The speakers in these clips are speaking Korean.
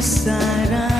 sarà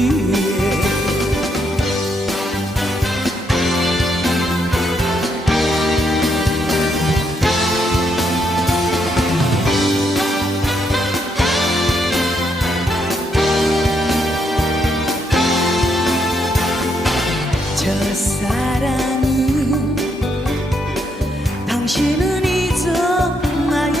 당신은 잊었나요?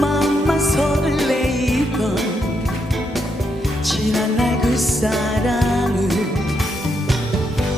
마음만 설레이던 지난 날 그 사랑을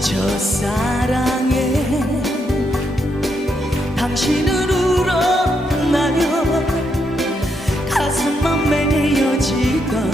저 사랑에 당신은 울었나요? 가슴만 메어지던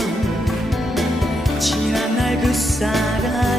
지난 날 그 사랑.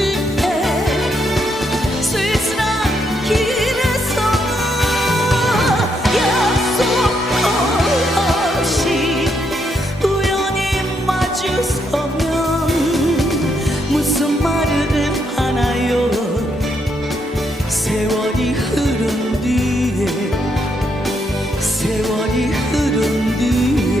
세월이 흐른 뒤에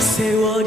세월이